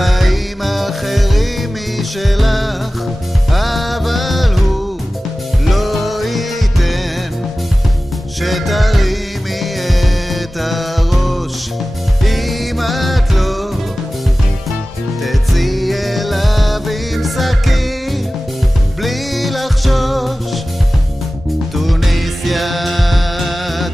חיים אחרים משלנו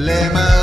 les mains.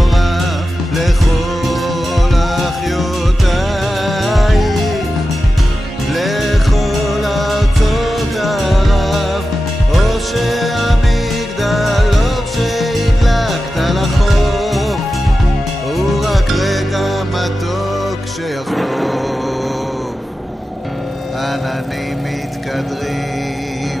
עננים מתקדרים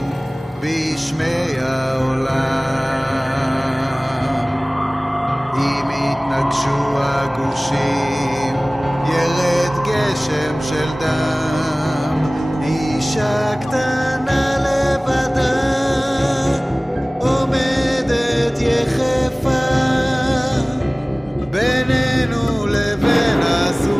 בשמי העולם.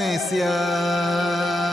permanência.